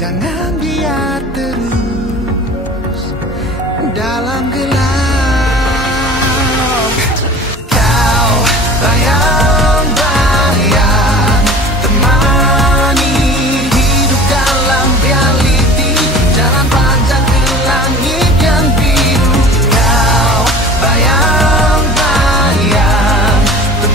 있잖아.